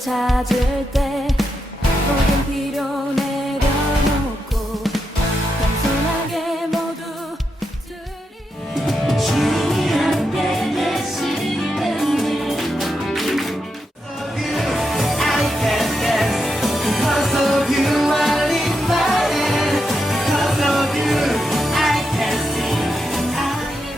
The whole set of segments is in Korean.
찾을 때 우린 필요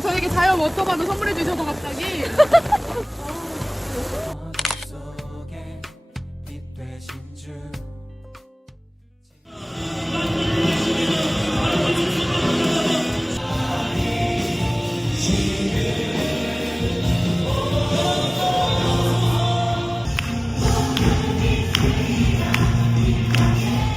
저에게 자연 워터밤을 선물해 주셔서 갑자기.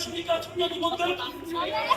안녕하십니까 청년 이분들.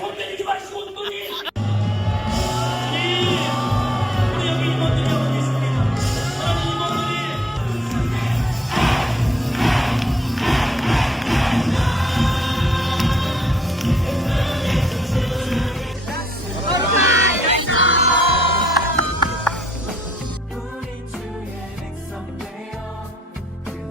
돈 때리지 마시고 온돈이